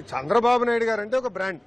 చంద్రబాబు నాయుడు గారు అంటే ఒక బ్రాండ్.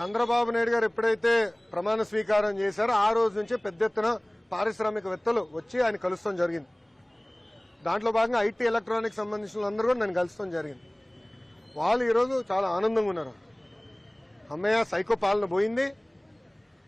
చంద్రబాబు నాయుడు గారు ఎప్పుడైతే ప్రమాణ స్వీకారం చేశారో ఆ రోజు నుంచే పెద్ద ఎత్తున పారిశ్రామికవేత్తలు వచ్చి ఆయన కలుస్తాం జరిగింది. దాంట్లో భాగంగా ఐటీ ఎలక్ట్రానిక్ సంబంధించిన అందరూ కూడా నన్ను కలుస్తాం జరిగింది. వాళ్ళు ఈరోజు చాలా ఆనందంగా ఉన్నారు. అమ్మయ్య సైకో పాలన పోయింది.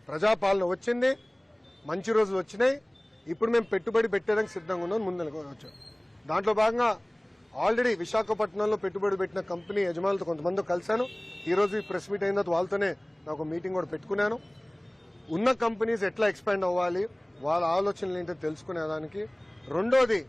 ప్రజాపాలన వచ్చింది. మంచి రోజులు వచ్చినాయి. ఇప్పుడు మేము పెట్టుబడి పెట్టేదానికి సిద్ధంగా ఉన్నాం. ముందు వచ్చాం. దాంట్లో భాగంగా ఆల్రెడీ విశాఖపట్నంలో పెట్టుబడి పెట్టిన కంపెనీ యజమానులతో కొంతమంది కలిశాను. ఈ రోజు ఈ ప్రెస్ మీట్ అయిన వాళ్ళతోనే నాకు మీటింగ్ కూడా పెట్టుకున్నాను. ఉన్న కంపెనీస్ ఎట్లా ఎక్స్పాండ్ అవ్వాలి వాళ్ళ ఆలోచనలు ఏంటో తెలుసుకునేదానికి. రెండోది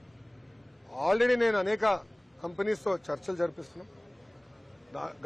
ఆల్రెడీ నేను అనేక కంపెనీస్తో చర్చలు జరిపిస్తున్నాను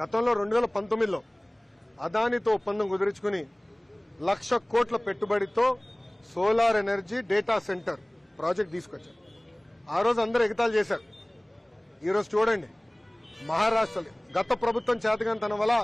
గతంలో రెండు వేల పంతొమ్మిదిలో అదానితో ఒప్పందం కుదుర్చుకుని లక్ష కోట్ల పెట్టుబడితో solar energy data centre project తీసుకొచ్చారు ఆ రోజు అందరూ ఎగతాలు చేశారు. ఈరోజు చూడండి మహారాష్ట్రలో గత ప్రభుత్వం చేతగానితనం వల్ల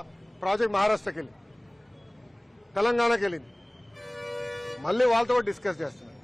ప్రాజెక్ట్ మహారాష్ట్రకి వెళ్ళింది తెలంగాణకి వెళ్ళింది. మళ్ళీ వాళ్ళతో కూడా డిస్కస్ చేస్తున్నారు.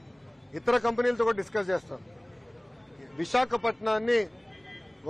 ఇతర కంపెనీలతో కూడా డిస్కస్ చేస్తాం విశాఖపట్నాన్ని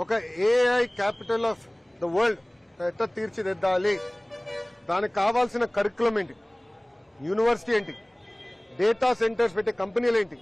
ఒక AI capital of the world ఎట్లా తీర్చిదిద్దాలి? దానికి కావాల్సిన కరికులం ఏంటి? యూనివర్సిటీ ఏంటి? డేటా సెంటర్స్ పెట్టే కంపెనీలు ఏంటి?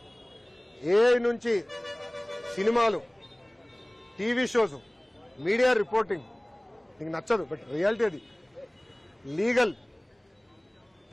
ఏఐ నుంచి సినిమాలు టీవీ షోస్ మీడియా రిపోర్టింగ్. నీకు నచ్చదు బట్ రియాలిటీ అది. లీగల్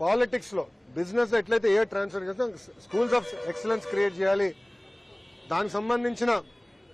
పాలిటిక్స్లో బిజినెస్ ఎట్లయితే ఏ ట్రాన్స్ఫర్ చేస్తాం స్కూల్స్ ఆఫ్ ఎక్సలెన్స్ క్రియేట్ చేయాలి. దానికి సంబంధించిన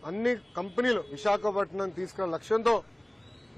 అన్ని కంపెనీలు విశాఖపట్నం తీసుకున్న లక్ష్యంతో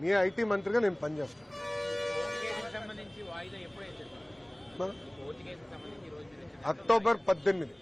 మీ ఐటీ మంత్రిగా నేను పనిచేస్తాను. కోర్టు కేసుకు సంబంధించి వాయిదా ఎప్పుడు వేశారు మన- కోర్టు కేసుకు సంబంధించి ఈ రోజు నుంచి అక్టోబర్ పద్దెనిమిది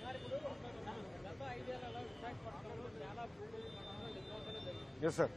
yes sir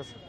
yes sir.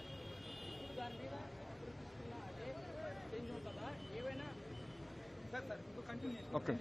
Okay.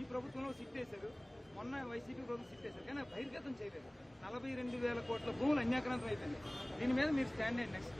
ఈ ప్రభుత్వంలో సిట్ వేశారు. మొన్న వైసీపీ ప్రభుత్వం సిట్ వేశారు. కానీ బహిర్గతం చేయలేదు. నలభై రెండు వేల కోట్ల భూములు అన్యాక్రాంతం అయిపోయింది దీని మీద మీరు స్టాండ్ అయ్యండి నెక్స్ట్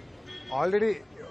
ఆల్రెడీ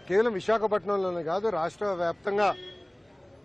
కేవలం విశాఖపట్నంలోనే కాదు రాష్ట్ర వ్యాప్తంగా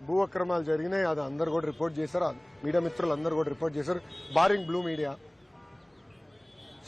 భూ అక్రమాలు జరిగినాయి. అది అందరు కూడా రిపోర్ట్ చేశారు. మీడియా మిత్రులు అందరూ కూడా రిపోర్ట్ చేశారు. బారింగ్ బ్లూ మీడియా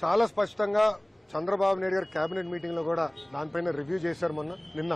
చాలా స్పష్టంగా చంద్రబాబు నాయుడు గారు కేబినెట్ మీటింగ్లో కూడా దానిపైన రివ్యూ చేశారు మొన్న నిన్న.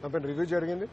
దానిపైన రివ్యూ జరిగింది.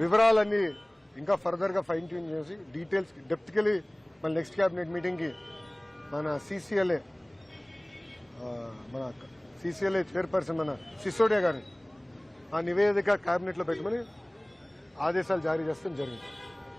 వివరాలన్నీ ఇంకా ఫర్దర్గా ఫైన్ ట్యూన్ చేసి డీటెయిల్స్ డెప్త్ కెళ్ళి మన నెక్స్ట్ కేబినెట్ మీటింగ్కి మన సీసీఎల్ఏ మన సీసీఎల్ఏ చైర్పర్సన్ మన సిసోడియా గారిని ఆ నివేదిక కేబినెట్లో పెట్టమని ఆదేశాలు జారీ చేస్తాం జరిగింది.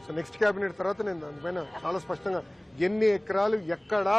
సో నెక్స్ట్ కేబినెట్ తర్వాత నేను దానిపైన చాలా స్పష్టంగా ఎన్ని ఎకరాలు ఎక్కడా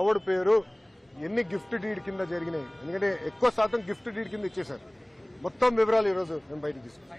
ఎవడి పేరు ఎన్ని గిఫ్ట్ డీడ్ కింద జరిగినాయి. ఎందుకంటే ఎక్కువ శాతం గిఫ్ట్ డీడ్ కింద ఇచ్చేశారు. మొత్తం వివరాలు ఈరోజు మేము బయటకు తీసుకున్నాం.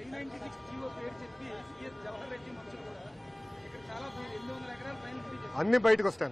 అన్ని బయటకు వస్తాయి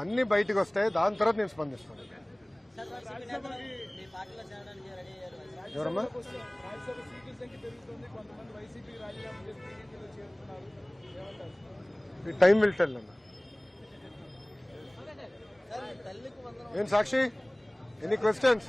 అన్న బయటకు వస్తాయి. దాని తర్వాత నేను స్పందిస్తాను. ఎవరమ్మా? రాజ్యసభ సీట్ల సంఖ్య పెరుగుతుంది కొంతమంది వైసీపీ రాజీనామా చేసి టీడీపీలో చేరుతున్నారు ఏమంటారు టైం విల్ టెల్ అన్న ఏం Sakshi? Any questions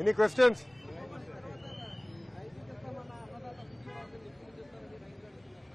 any questions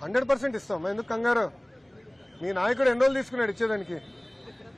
hundred percent ఇస్తాం. ఎందుకు కంగారు? మీ నాయకుడు ఎన్ని రోజులు తీసుకున్నాడు ఇచ్చేదానికి?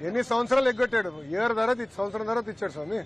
ఎన్ని సంవత్సరాలు ఎగ్గొట్టాడు? ఇయర్ తర్వాత ఇచ్చి- సంవత్సరం తర్వాత ఇచ్చాడు స్వామి.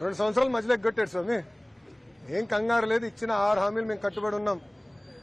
రెండు సంవత్సరాల మధ్యలో ఎగ్గొట్టాడు స్వామి. ఏం కంగారు లేదు. ఇచ్చిన ఆరు హామీలు మేము కట్టుబడి ఉన్నాం.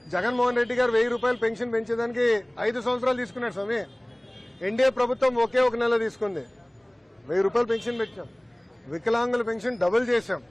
జగన్మోహన్ రెడ్డి గారు వెయ్యి రూపాయలు పెన్షన్ పెంచేదానికి ఐదు సంవత్సరాలు తీసుకున్నాడు స్వామి. ఎన్డీఏ ప్రభుత్వం ఒకే ఒక నెల తీసుకుంది. వెయ్యి రూపాయలు పెన్షన్ పెట్టాం. వికలాంగుల పెన్షన్ డబుల్ చేశాం.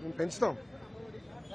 మేము పెంచుతాం.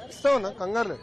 ఇస్తామన్నా కంగారు లేదు.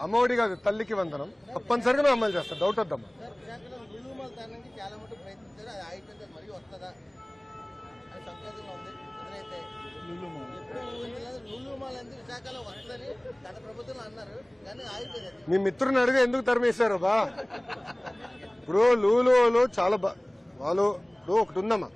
అమ్మఒడి కాదు తల్లికి వందనం. తప్పనిసరిగా మేము అమలు చేస్తాం. డౌట్ వద్దమ్మా. చాలా మటుకు ప్రయత్నించారు. అది ఆగిపోయింది మరియు వస్తుందా? అని సంతోషంగా ఉంది. ఎప్పుడు ఊహించలేదు నిలువుమాల ఎందుకు విశాఖలో వస్తుందని గత ప్రభుత్వంలో అన్నారు. కానీ ఆగిపోయింది అది మీ మిత్రుని అడిగి ఎందుకు తరిమేశారు బా? ఇప్పుడు లూలులో చాలా వాళ్ళు ఇప్పుడు ఒకటి ఉందమ్మా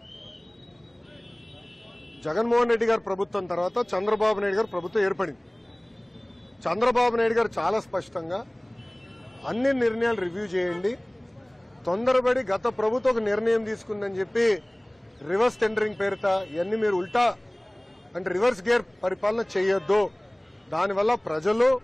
జగన్మోహన్ రెడ్డి గారి ప్రభుత్వం తర్వాత చంద్రబాబు నాయుడు గారు ప్రభుత్వం ఏర్పడింది. చంద్రబాబు నాయుడు గారు చాలా స్పష్టంగా అన్ని నిర్ణయాలు రివ్యూ చేయండి. తొందరపడి గత ప్రభుత్వం ఒక నిర్ణయం తీసుకుందని చెప్పి రివర్స్ టెండరింగ్ పేరిట ఇవన్నీ మీరు ఉల్టా అంటే రివర్స్ గేర్ పరిపాలన చేయొద్దు. దానివల్ల ప్రజలు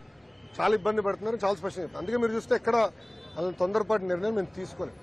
చాలా ఇబ్బంది పడుతున్నారు చాలా స్పష్టంగా చెప్పారు. అందుకే మీరు చూస్తే ఎక్కడ అలా తొందరపాటు నిర్ణయం మేము తీసుకోలేం.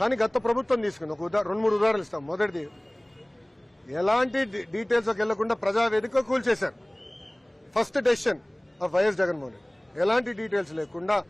కానీ గత ప్రభుత్వం తీసుకుంది. ఒక ఉదా రెండు మూడు ఉదాహరణలు ఇస్తాం. మొదటిది ఎలాంటి డీ- డీటెయిల్స్కి వెళ్ళకుండా ప్రజావేదిక కూల్చేశారు. First decision of YS Jaganmohan Reddy. ఎలాంటి డీటెయిల్స్ లేకుండా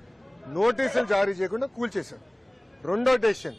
నోటీసులు జారీ చేయకుండా కూల్చేశారు. రెండో డెసిషన్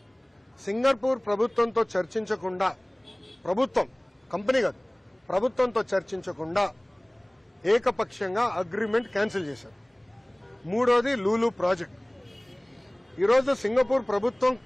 సింగపూర్ ప్రభుత్వంతో చర్చించకుండా ప్రభుత్వం కంపెనీ కాదు ప్రభుత్వంతో చర్చించకుండా ఏకపక్షంగా అగ్రిమెంట్ క్యాన్సిల్ చేశారు. మూడోది లూలు ప్రాజెక్ట్. ఈరోజు సింగపూర్ ప్రభుత్వం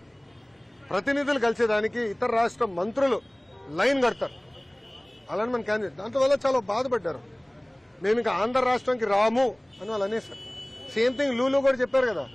ప్రతినిధులు కలిసేదానికి ఇతర రాష్ట్ర మంత్రులు లైన్ కడతారు. అలానే మన క్యాన్సిల్. దాంట్లో చాలా బాధపడ్డారు. మేము ఇంకా ఆంధ్ర రాష్ట్రానికి రాము అని వాళ్ళు అనేసారు సేమ్ థింగ్ లూలు కూడా చెప్పారు కదా.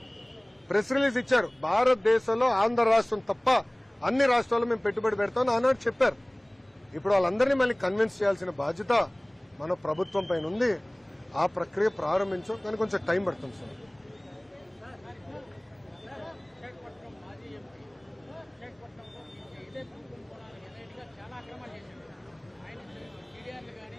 ప్రెస్ రిలీజ్ ఇచ్చారు. భారతదేశంలో ఆంధ్ర రాష్ట్రం తప్ప అన్ని రాష్ట్రాల్లో మేము పెట్టుబడి పెడతాం ఆనాడు చెప్పారు. ఇప్పుడు వాళ్ళందరినీ మళ్ళీ కన్విన్స్ చేయాల్సిన బాధ్యత మన ప్రభుత్వం పైన ఉంది. ఆ ప్రక్రియ ప్రారంభించు కానీ కొంచెం టైం పడుతుంది సార్.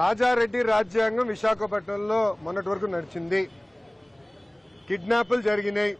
రాజారెడ్డి రాజ్యాంగం విశాఖపట్నంలో మొన్నటి వరకు నడిచింది. కిడ్నాపులు జరిగినాయి.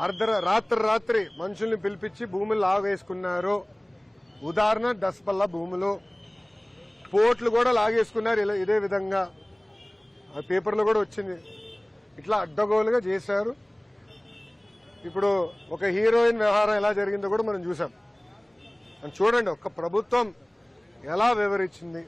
అర్ధ రాత్రి రాత్రి మనుషుల్ని పిలిపించి భూములు లాగేసుకున్నారు. ఉదాహరణ దసపల్ల భూములు. పోర్ట్లు కూడా లాగేసుకున్నారు ఇలా ఇదే విధంగా. ఆ పేపర్లో కూడా వచ్చింది. ఇట్లా అడ్డగోలుగా చేశారు. ఇప్పుడు ఒక హీరోయిన్ వ్యవహారం ఎలా జరిగిందో కూడా మనం చూసాం. చూడండి ఒక ప్రభుత్వం ఎలా వివరించింది.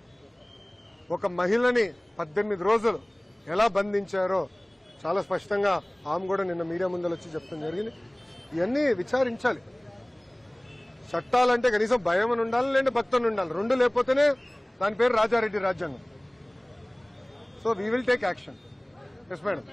ఒక మహిళని పద్దెనిమిది రోజులు ఎలా బంధించారో. చాలా స్పష్టంగా ఆమె కూడా నిన్న మీడియా ముందర వచ్చి చెప్తాం జరిగింది. ఇవన్నీ విచారించాలి. చట్టాలంటే కనీసం భయం అని ఉండాలి లేదంటే భక్తులు ఉండాలి. రెండు లేకపోతేనే దాని పేరు రాజారెడ్డి రాజ్యాంగం. So we will take action yes madam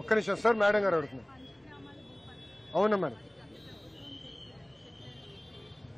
ఒక్క నిమిషం. సార్ మేడం గారు అడుగుతున్నారు. అవునా మేడం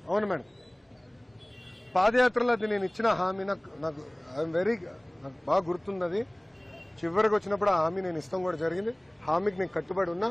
అవును మేడం పాదయాత్రలో అది నేను ఇచ్చిన హామీ నాకు నాకు ఐఎమ్ వెరీ నాకు బాగా గుర్తున్నది చివరికి వచ్చినప్పుడు ఆ హామీ నేను ఇస్తాం కూడా జరిగింది. హామీకి నేను కట్టుబడి ఉన్నా.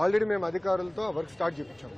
ఆల్రెడీ మేము అధికారులతో ఆ వర్క్ స్టార్ట్ చేయించాము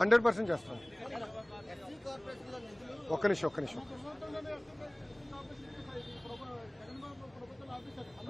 హండ్రెడ్ పర్సెంట్ చేస్తాం ఒక్క నిమిషం ఒక్క నిమిషం.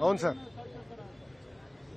అవును సార్.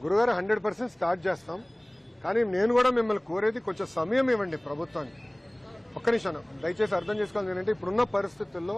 గురుగారు హండ్రెడ్ పర్సెంట్ స్టార్ట్ చేస్తాం. కానీ నేను కూడా మిమ్మల్ని కోరేది కొంచెం సమయం ఇవ్వండి ప్రభుత్వానికి. ఒక్క నిమిషం దయచేసి అర్థం చేసుకోవాలి ఏంటంటే ఇప్పుడున్న పరిస్థితుల్లో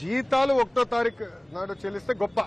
జీతాలు ఒకటో తారీఖు నాడు చెల్లిస్తే గొప్ప.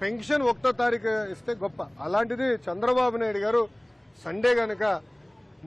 పెన్షన్ ఒకటో తారీఖు ఇస్తే గొప్ప. అలాంటిది చంద్రబాబు నాయుడు గారు సండే గనక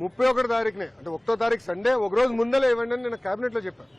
ముప్పై ఒకటి తారీఖునే అంటే ఒకటో తారీఖు సండే ఒక రోజు ముందలే ఇవ్వండి అని నేను కేబినెట్లో చెప్పాను.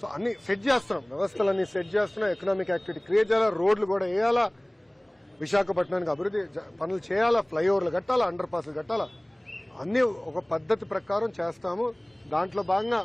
సో అన్ని సెట్ చేస్తున్నాం. వ్యవస్థలన్నీ సెట్ చేస్తున్నాం. ఎకనామిక్ యాక్టివిటీ క్రియేట్ చేయాలా? రోడ్లు కూడా వేయాలా? విశాఖపట్నానికి అభివృద్ధి పనులు చేయాలా? ఫ్లైఓవర్లు కట్టాలా? అండర్ పాస్లు కట్టాలా? అన్ని ఒక పద్ధతి ప్రకారం చేస్తాము. దాంట్లో భాగంగా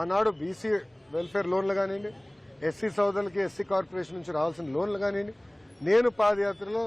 ఆనాడు బీసీ వెల్ఫేర్ లోన్లు కానివ్వండి ఎస్సీ సోదరులకి ఎస్సీ కార్పొరేషన్ నుంచి రావాల్సిన లోన్లు కానివ్వండి నేను పాదయాత్రలో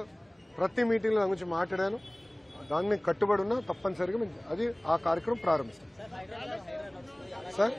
ప్రతి మీటింగ్లో దాని గురించి మాట్లాడాను. దాన్ని కట్టుబడి ఉన్నా తప్పనిసరిగా అది ఆ కార్యక్రమం ప్రారంభిస్తాం. సార్?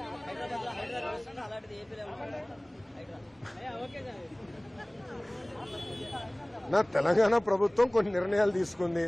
నా తెలంగాణ ప్రభుత్వం కొన్ని నిర్ణయాలు తీసుకుంది.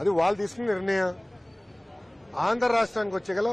అది వాళ్ళు తీసుకున్న నిర్ణయం. ఆంధ్ర రాష్ట్రానికి వచ్చే గల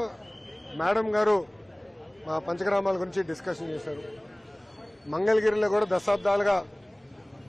మేడం గారు మా పంచగ్రామాల గురించి డిస్కషన్ చేశారు. మంగళగిరిలో కూడా దశాబ్దాలుగా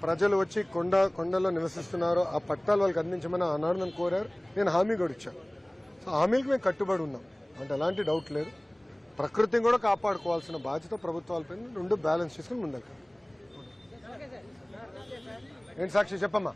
ప్రజలు వచ్చి కొండ కొండల్లో నివసిస్తున్నారు. ఆ పట్టాలు వాళ్ళకి అందించమని ఆనాడు కోరారు. నేను హామీ కూడా ఇచ్చాను. సో హామీలకు మేము కట్టుబడి ఉన్నాం. అంటే ఎలాంటి డౌట్ లేదు. ప్రకృతిని కూడా కాపాడుకోవాల్సిన బాధ్యత ప్రభుత్వాలపై రెండు బ్యాలెన్స్ చేసుకుని ముందుకు ఏంటి సాక్షి చెప్పమ్మా?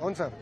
అవును సార్.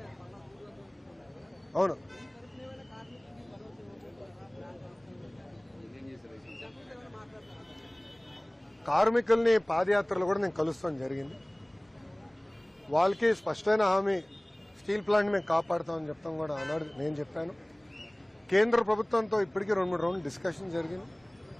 అవును. కార్మికుల్ని పాదయాత్రలు కూడా నేను కలుస్తాం జరిగింది. వాళ్ళకి స్పష్టమైన హామీ స్టీల్ ప్లాంట్ మేము కాపాడుతామని చెప్తాం కూడా ఆనాడు నేను చెప్పాను. కేంద్ర ప్రభుత్వంతో ఇప్పటికీ రెండు మూడు రౌండ్లు డిస్కషన్ జరిగింది.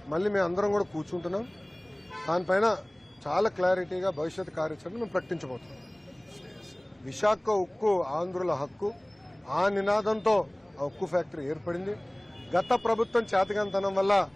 మళ్ళీ మేము అందరం కూడా కూర్చుంటున్నాం. దానిపైన చాలా క్లారిటీగా భవిష్యత్ కార్యాచరణ మేము ప్రకటించబోతున్నాం. విశాఖ ఉక్కు ఆంధ్రుల హక్కు ఆ నినాదంతో ఆ ఉక్కు ఫ్యాక్టరీ ఏర్పడింది. గత ప్రభుత్వం చేతకంతనం వల్ల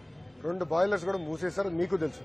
రెండు బాయిలర్స్ కూడా మూసేశారు మీకు తెలుసు.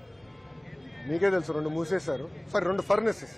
మీకే తెలుసు రెండు మూసేశారు. సారీ రెండు ఫర్నెసెస్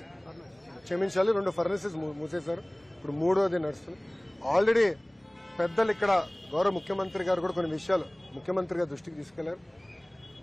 క్షమించాలి రెండు ఫర్నెసెస్ మూసేశారు. ఇప్పుడు మూడోది నడుస్తుంది. ఆల్రెడీ పెద్దలు ఇక్కడ గౌరవ ముఖ్యమంత్రి గారు కూడా కొన్ని విషయాలు ముఖ్యమంత్రి గారి దృష్టికి తీసుకెళ్ళారు.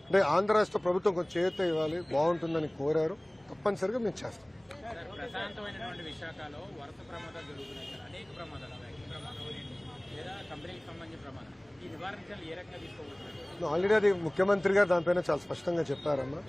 అంటే ఆంధ్ర రాష్ట్ర ప్రభుత్వం కొంచెం చేత ఇవ్వాలి బాగుంటుందని కోరారు. తప్పనిసరిగా మేము చేస్తాం. సార్ ప్రశాంతమైనటువంటి విశాఖలో వరుస ప్రమాదాలు జరుగుతున్నాయి సార్ అనేక ప్రమాదాలు అగ్ని ప్రమాదం ఏంటి లేదా కంపెనీకి సంబంధించిన ప్రమాదం ఈ నివారణ చర్యలు ఏ రకంగా తీసుకోబోతున్నారు? ఆల్రెడీ అది ముఖ్యమంత్రి గారు దానిపైన చాలా స్పష్టంగా చెప్పారమ్మా.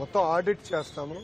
మొత్తం ఆడిట్ చేస్తాము.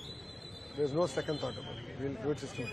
There no second thought will do system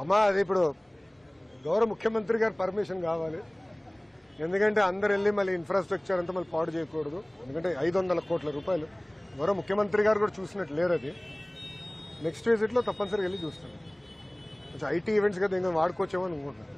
అమ్మా అది ఇప్పుడు గౌరవ ముఖ్యమంత్రి గారి పర్మిషన్ కావాలి. ఎందుకంటే అందరు వెళ్ళి మళ్ళీ ఇన్ఫ్రాస్ట్రక్చర్ అంతా మళ్ళీ పాడు చేయకూడదు. ఎందుకంటే ఐదు వందల కోట్ల రూపాయలు. గౌరవ ముఖ్యమంత్రి గారు కూడా చూసినట్టు లేరు అది. నెక్స్ట్ విజిట్లో తప్పనిసరిగా వెళ్ళి చూస్తాను కొంచెం ఐటీ ఈవెంట్స్ కదా ఇంకా వాడుకోవచ్చేమో అని అనుకుంటున్నాను.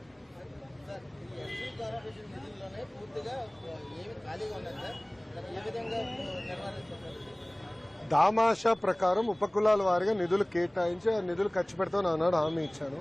దామాషా ప్రకారం ఉపకులాల వారిగా నిధులు కేటాయించి ఆ నిధులు ఖర్చు పెడతామని అన్నాడు హామీ ఇచ్చాను.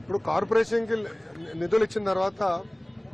ఇప్పుడు కార్పొరేషన్కి నిధులు ఇచ్చిన తర్వాత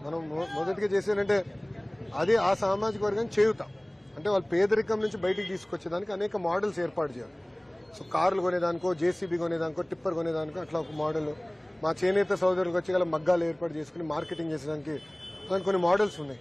మనం మొ- మొదటిగా చేసేదంటే అది ఆ సామాజిక వర్గాన్ని చేయుత. అంటే వాళ్ళు పేదరికం నుంచి బయటికి తీసుకొచ్చేదానికి అనేక మోడల్స్ ఏర్పాటు చేయాలి. సో కార్లు కొనేదానికో జేసీబీ కొనేదానికో టిప్పర్ కొనేదానికో అట్లా ఒక మోడల్. మా చేనేత సోదరులకు వచ్చి గల మగ్గాలు ఏర్పాటు చేసుకుని మార్కెటింగ్ చేసేదానికి దానికి కొన్ని మోడల్స్ ఉన్నాయి.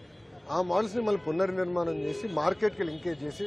ఆ మోడల్స్ని మళ్ళీ పునర్నిర్మాణం చేసి మార్కెట్కి లింకేజ్ చేసి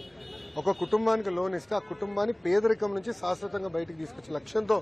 ఒక కుటుంబానికి లోన్ ఇస్తే ఆ కుటుంబాన్ని పేదరికం నుంచి శాశ్వతంగా బయటకు తీసుకొచ్చే లక్ష్యంతో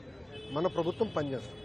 మన ప్రభుత్వం పనిచేస్తుంది.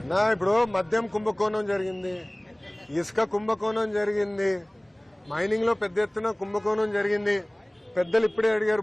అన్నా ఇప్పుడు మద్యం కుంభకోణం జరిగింది. ఇసుక కుంభకోణం జరిగింది. మైనింగ్లో పెద్ద ఎత్తున కుంభకోణం జరిగింది. పెద్దలు ఇప్పుడే అడిగారు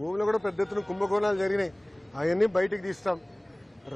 భూమిలో కూడా పెద్ద ఎత్తున కుంభకోణాలు జరిగినాయి. అవన్నీ బయటికి తీస్తాం.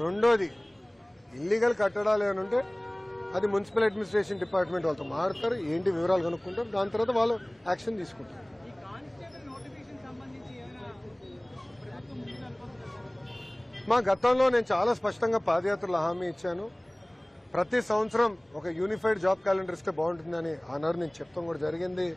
రెండోది ఇల్లీగల్ కట్టడాలు ఏమైనా ఉంటే అది మున్సిపల్ అడ్మినిస్ట్రేషన్ డిపార్ట్మెంట్ వాళ్ళతో మాడతారు ఏంటి వివరాలు కనుక్కుంటారు. దాని తర్వాత వాళ్ళు యాక్షన్ తీసుకుంటారు. మా గతంలో నేను చాలా స్పష్టంగా పాదయాత్రలో హామీ ఇచ్చాను. ప్రతి సంవత్సరం ఒక యూనిఫైడ్ జాబ్ క్యాలెండర్ ఇస్తే బాగుంటుందని ఆనాడు నేను చెప్తాం కూడా జరిగింది.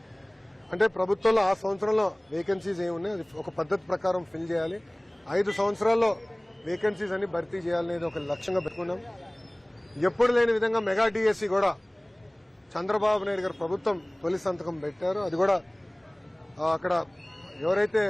అంటే ప్రభుత్వంలో ఆ సంవత్సరంలో వేకెన్సీస్ ఏమున్నాయి అది ఒక పద్ధతి ప్రకారం ఫిల్ చేయాలి. ఐదు సంవత్సరాల్లో వేకెన్సీస్ అన్ని భర్తీ చేయాలనేది ఒక లక్ష్యంగా పెట్టుకున్నాం. ఎప్పుడు లేని విధంగా మెగా డిఎస్సి కూడా చంద్రబాబు నాయుడు గారు ప్రభుత్వం తొలి సంతకం పెట్టారు. అది కూడా అక్కడ ఎవరైతే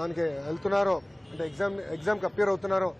దానికి వెళ్తున్నారో అంటే ఎగ్జామ్ ఎగ్జామ్కి అపియర్ అవుతున్నారో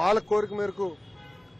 వాళ్ళ కోరిక మేరకు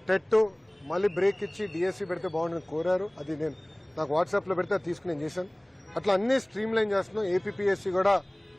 టెట్ మళ్ళీ బ్రేక్ ఇచ్చి డిఎస్సీ పెడితే బాగుంటుందని కోరారు. అది నేను నాకు వాట్సాప్లో పెడితే అది తీసుకుని నేను చేశాను. అట్లా అన్ని స్ట్రీమ్ లైన్ చేస్తున్నాం ఏపీపీఎస్సీ కూడా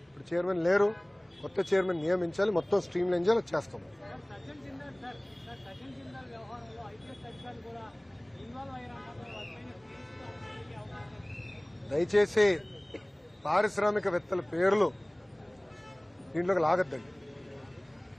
ఇప్పుడు చైర్మన్ లేరు. కొత్త చైర్మన్ నియమించాలి. మొత్తం స్ట్రీమ్ లైన్ చేయాలి. చేస్తాం. దయచేసి పారిశ్రామికవేత్తల పేర్లు దీంట్లోకి లాగద్దండి.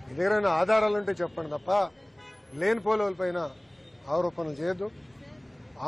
మీ దగ్గర ఆధారాలు ఉంటే చెప్పండి తప్ప లేని పోలవల పైన ఆరోపణలు చేయొద్దు.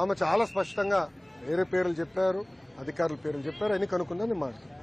ఆమె చాలా స్పష్టంగా వేరే పేర్లు చెప్పారు అధికారుల పేర్లు చెప్పారు అని కనుక్కుందని నేను మాట్లాడుతున్నాను?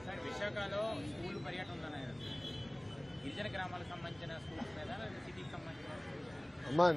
అమ్మా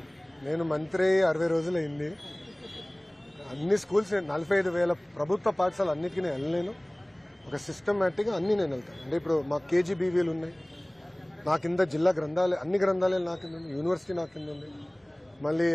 నేను మంత్రి అరవై రోజులు అయింది. అన్ని స్కూల్స్ నలభై ఐదు వేల ప్రభుత్వ పాఠశాల అన్నిటికీ నేను వెళ్ళలేను. ఒక సిస్టమేటిక్గా అన్ని నేను వెళ్తాను అంటే ఇప్పుడు మా కేజీబీవీలు ఉన్నాయి. నా కింద జిల్లా గ్రంథాలయ అన్ని గ్రంథాలయాలు నా కింద ఉంది యూనివర్సిటీ నా కింద ఉంది. మళ్ళీ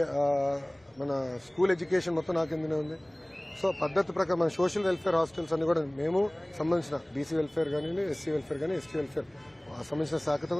మన స్కూల్ ఎడ్యుకేషన్ మొత్తం నా కిందనే ఉంది? సో పద్ధతి ప్రకారం మన సోషల్ వెల్ఫేర్ హాస్టల్స్ అన్ని కూడా మేము సంబంధించిన బీసీ వెల్ఫేర్ కానీ ఎస్సీ వెల్ఫేర్ కానీ ఎస్టీ వెల్ఫేర్ ఆ సంబంధించిన శాఖతో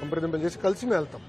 సంప్రదింపులు చేసి కలిసి మేము వెళ్తాం.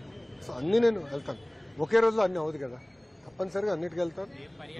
సో అన్ని నేను వెళ్తాను. ఒకే రోజులో అన్ని అవ్వదు కదా? తప్పనిసరిగా అన్నిటికి వెళ్తాను.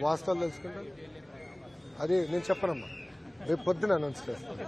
వాస్తవాలు తెలుసుకుంటాను. అది నేను చెప్పనమ్మా. రేపు పొద్దున అనౌన్స్ చేస్తాను.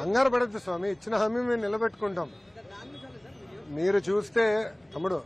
కంగారు పడద్దు స్వామి ఇచ్చిన హామీ మేము నిలబెట్టుకుంటాం. మీరు చూస్తే తమ్ముడు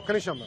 ఒక్క నిమిషం.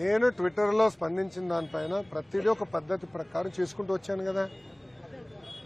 నేను ట్విట్టర్లో స్పందించిన దానిపైన ప్రతిదీ ఒక పద్ధతి ప్రకారం చేసుకుంటూ వచ్చాను కదా.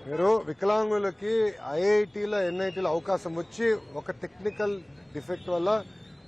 మీరు వికలాంగులకి ఐఐటీలో ఎన్ఐటీలో అవకాశం వచ్చి ఒక టెక్నికల్ డిఫెక్ట్ వల్ల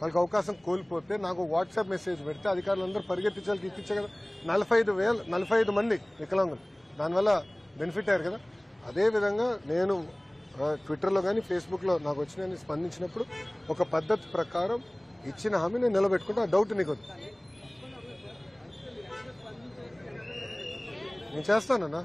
వాళ్ళకి అవకాశం కోల్పోతే నాకు వాట్సాప్ మెసేజ్ పెడితే అధికారులందరూ పరిగెత్తించాలి ఇప్పించే కదా. నలభై ఐదు వేలు నలభై ఐదు మంది వికలాంగులు. దానివల్ల బెనిఫిట్ అయ్యారు కదా. అదేవిధంగా నేను ట్విట్టర్లో కానీ ఫేస్బుక్లో నాకు వచ్చిన స్పందించినప్పుడు ఒక పద్ధతి ప్రకారం ఇచ్చిన హామీ నేను నిలబెట్టుకుంటే డౌట్ నీకు వద్దు నేను చేస్తానన్నా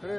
సరే.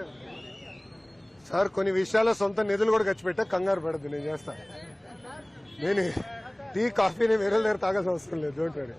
సార్ కొన్ని విషయాల్లో సొంత నిధులు కూడా ఖర్చు పెట్టా కంగారు పడద్దు నేను చేస్తా. నేను టీ కాఫీని వేరే దగ్గర తాగాల్సిన అవసరం లేదు డోంట్ వరీ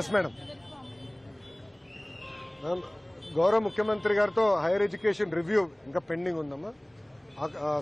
ఎస్ మేడం గౌరవ ముఖ్యమంత్రి గారితో హైయర్ ఎడ్యుకేషన్ రివ్యూ ఇంకా పెండింగ్ ఉందమ్మా.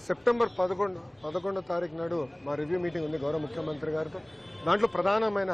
సెప్టెంబర్ పదకొండు పదకొండో తారీఖు నాడు మా రివ్యూ మీటింగ్ ఉంది గౌరవ ముఖ్యమంత్రి గారితో. దాంట్లో ప్రధానమైన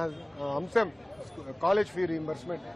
అంశం కాలేజ్ ఫీ రీఎంబర్స్మెంట్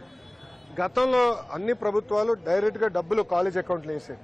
గతంలో అన్ని ప్రభుత్వాలు డైరెక్ట్గా డబ్బులు కాలేజ్ అకౌంట్లో వేసేవి.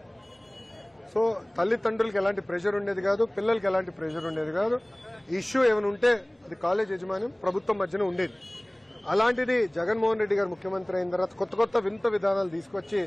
సో తల్లిదండ్రులకి ఎలాంటి ప్రెషర్ ఉండేది కాదు పిల్లలకి ఎలాంటి ప్రెషర్ ఉండేది కాదు. ఇష్యూ ఏమైనా ఉంటే అది కాలేజ్ యజమాని ప్రభుత్వం మధ్యన ఉండేది. అలాంటిది జగన్మోహన్ రెడ్డి గారు ముఖ్యమంత్రి అయిన తర్వాత కొత్త కొత్త వింత విధానాలు తీసుకొచ్చి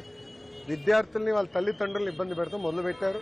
విద్యార్థుల్ని వాళ్ళ తల్లిదండ్రులను ఇబ్బంది పెడతాం మొదలుపెట్టారు.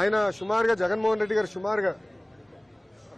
ఆయన సుమారుగా జగన్మోహన్ రెడ్డి గారు సుమారుగా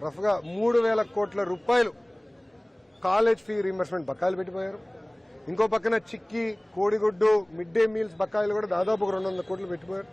రఫ్గా మూడు వేల కోట్ల రూపాయలు కాలేజ్ ఫీ రీంబర్స్మెంట్ బకాయిలు పెట్టిపోయారు. ఇంకో పక్కన చిక్కి కోడిగుడ్డు మిడ్ డే మీల్స్ బకాయిలు కూడా దాదాపు ఒక రెండు వందల కోట్లు పెట్టిపోయారు.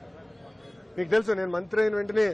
మీకు తెలుసు నేను మంత్రి అయిన వెంటనే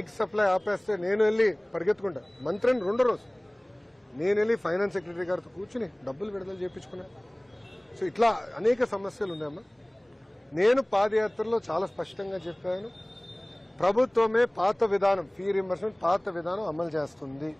ఎగ్ సప్లై ఆపేస్తే నేను వెళ్ళి పరిగెత్తుకుంటా. మంత్రి అయిన రెండో రోజు. నేను వెళ్ళి ఫైనాన్స్ సెక్రటరీ గారితో కూర్చుని డబ్బులు విడుదల చేయించుకున్నా. సో ఇట్లా అనేక సమస్యలు ఉన్నాయమ్మా. నేను పాదయాత్రలో చాలా స్పష్టంగా చెప్పాను. ప్రభుత్వమే పాత విధానం ఫీ రింబర్స్మెంట్ పాత విధానం అమలు చేస్తుంది.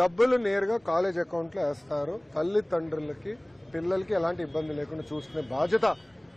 డబ్బులు నేరుగా కాలేజ్ అకౌంట్లో వేస్తారు. తల్లిదండ్రులకి పిల్లలకి ఎలాంటి ఇబ్బంది లేకుండా చూసుకునే బాధ్యత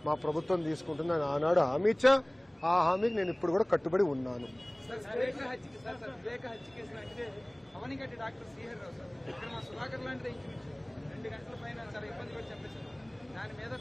మా ప్రభుత్వం తీసుకుంటుందని ఆనాడు హామీ ఇచ్చా. ఆ హామీకి నేను ఇప్పుడు కూడా కట్టుబడి ఉన్నాను. Avanigadda doctor Srihari Rao sir. ఇక్కడ మా సుధాకర్ లాంటిదే ఇంచుమించు రెండు గంటల పైన చాలా ఇబ్బంది పడి చంపేశారు దాని మీద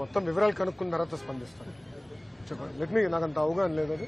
మొత్తం వివరాలు కనుక్కున్న తర్వాత స్పందిస్తాను. చెప్పండి. లెట్ మీ నాకు అంత అవగాహన లేదు అది.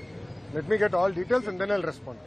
Let me get all details and then I'll respond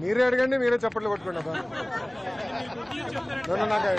మీరే అడగండి మీరే చప్పట్లు కొట్టుకోండి అబ్బా. నాకు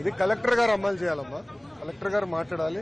ఇది కలెక్టర్ గారు అమలు చేయాలమ్మా. కలెక్టర్ గారు మాట్లాడాలి.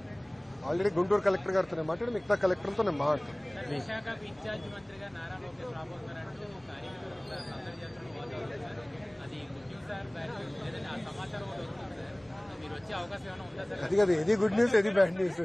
ఆల్రెడీ గుంటూరు కలెక్టర్ గారితో మాట్లాడి మిగతా కలెక్టర్తో నేను మాట్లాడతాను. విశాఖకు ఇన్ఛార్జ్ మంత్రిగా నారా లోకేష్ రాబోతున్నారంటూ కార్యకర్తలు కూడా సందడి చేస్తున్న వాతావరణం సార్ అది good news sir bad news. లేదంటే ఆ సమాచారం ఒకటి వస్తుంది సార్. మీరు వచ్చే అవకాశం ఏమైనా ఉందా సార్? అది కదా ఇది గుడ్ న్యూస్ ఇది బ్యాడ్ న్యూస్?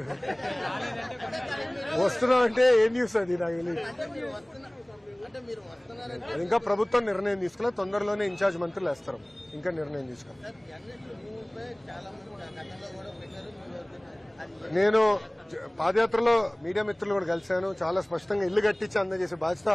వస్తున్నాం అంటే ఏ న్యూస్ అది నాకు తెలియదు ఇంకా ప్రభుత్వం నిర్ణయం తీసుకోలే తొందరలోనే ఇన్ఛార్జ్ మంత్రులు వేస్తారు. ఇంకా నిర్ణయం తీసుకోవాలి నేను పాదయాత్రలో మీడియా మిత్రులు కూడా కలిశాను. చాలా స్పష్టంగా ఇల్లు కట్టించి అందజేసే బాధ్యత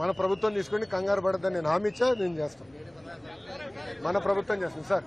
మన ప్రభుత్వం తీసుకుని కంగారు పడద్దని నేను హామీ ఇచ్చా నేను చేస్తాను. మన ప్రభుత్వం చేస్తుంది. సార్.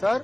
సార్.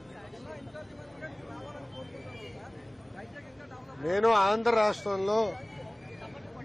నేను ఆంధ్ర రాష్ట్రంలో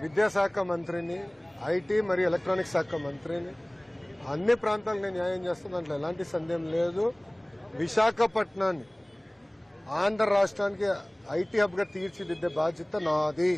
విద్యాశాఖ మంత్రిని ఐటీ మరియు ఎలక్ట్రానిక్స్ శాఖ మంత్రిని అన్ని ప్రాంతాలకు నేను న్యాయం చేస్తాను. దాంట్లో ఎలాంటి సందేహం లేదు. విశాఖపట్నాన్ని ఆంధ్ర రాష్ట్రానికి ఐటీ హబ్గా తీర్చిదిద్దే బాధ్యత నాది.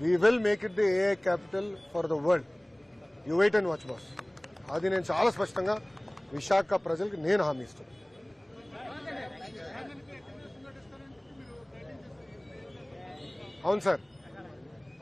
We will make it the AI capital for the world you wait and watch boss అది నేను చాలా స్పష్టంగా విశాఖ ప్రజలకు నేను హామీ ఇస్తాను. అవును సార్.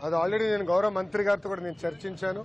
అది ఆల్రెడీ నేను గౌరవ మంత్రి గారితో కూడా నేను చర్చించాను.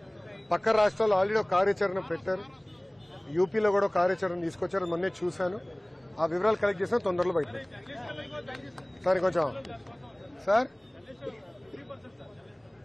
పక్క రాష్ట్రాల్లో ఆల్రెడీ ఒక కార్యాచరణ పెట్టారు. యూపీలో కూడా కార్యాచరణ తీసుకొచ్చారు మొన్నే చూశాను. ఆ వివరాలు కలెక్ట్ చేసిన తొందరలో బయట సార్ కొంచెం సార్?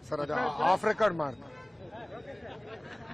సార్ అది off record mark.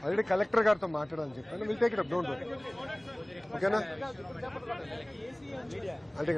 Already collector గారితో మాట్లాడాలని చెప్పాను. Will take it up don't ఓకేనా? అంటే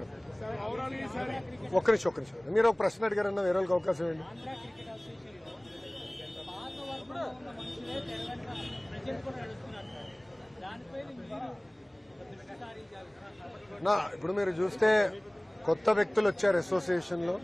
ఒక్క నిమిషం ఒక్క నిమిషం. మీరు ఒక ప్రశ్న అడిగారన్న వేరే వాళ్ళకి అవకాశం ఏంటి? నా ఇప్పుడు మీరు చూస్తే కొత్త వ్యక్తులు వచ్చారు అసోసియేషన్లో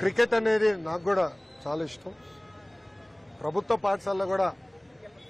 క్రికెట్ అనేది నాకు కూడా చాలా ఇష్టం. ప్రభుత్వ పాఠశాలలో కూడా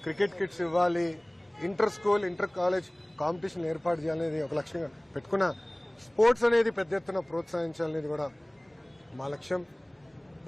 క్రికెట్ కిట్స్ ఇవ్వాలి. Inter school inter college competition ఏర్పాటు చేయాలనేది ఒక లక్ష్యంగా పెట్టుకున్న స్పోర్ట్స్ అనేది పెద్ద ఎత్తున ప్రోత్సహించాలనేది కూడా మా లక్ష్యం.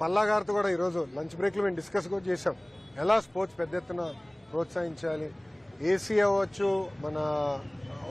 పల్లా గారితో కూడా ఈరోజు లంచ్ బ్రేక్లో మేము డిస్కస్ కూడా చేశాం. ఎలా స్పోర్ట్స్ పెద్ద ఎత్తున ప్రోత్సహించాలి? ఏసీ అవ్వచ్చు మన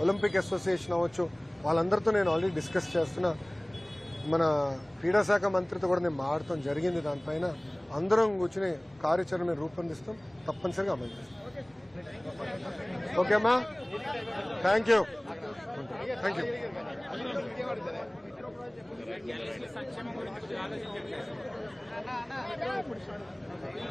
ఒలింపిక్ అసోసియేషన్ అవ్వచ్చు వాళ్ళందరితో నేను ఆల్రెడీ డిస్కస్ చేస్తున్నా. మన క్రీడా శాఖ మంత్రితో కూడా నేను మాట్లాడటం జరిగింది. దానిపైన అందరం కూర్చుని కార్యాచరణ రూపొందిస్తాం. తప్పనిసరిగా అమలు చేస్తాం. ఓకేమ్మా థ్యాంక్ యూ థ్యాంక్ యూ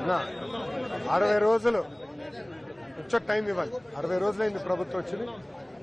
నా అరవై రోజులు. వచ్చే టైం ఇవ్వాలి. అరవై రోజులైంది ప్రభుత్వం వచ్చింది.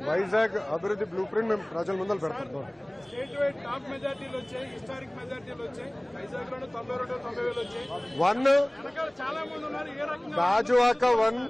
వైజాగ్ అభివృద్ధి బ్లూ ప్రింట్ మేము ప్రజల ముందర పెడతాం. స్టేట్ వైడ్ టాప్ మెజార్టీలు వచ్చాయి హిస్టారిక్ మెజార్టీలు వచ్చాయి. వైజాగ్లోనే తొంభై రెండు తొంభై వేలు వచ్చాయి. One Gajuwaka one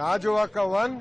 Gajuwaka one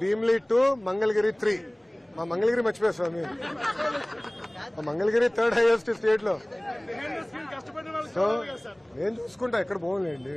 Bheemili two Mangalagiri three మా మంగళగిరి మర్చిపోయా స్వామి. మంగళగిరి థర్డ్ హైయెస్ట్ స్టేట్లో. సో నేను చూసుకుంటా ఎక్కడ పోలేండి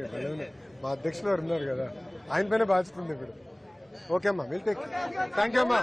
మా అధ్యక్షులు ఉన్నారు కదా. ఆయన పైన బాధిస్తుంది ఇప్పుడు. ఓకే అమ్మా విల్ టేక్ థ్యాంక్ యూ అమ్మా.